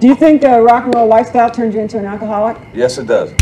Do you think a rock and roll lifestyle turns you into an alcoholic? Yes, it does.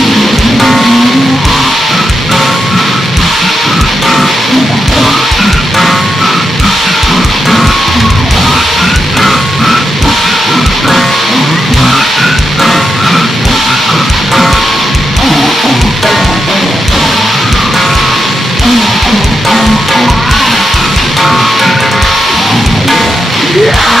Yeah!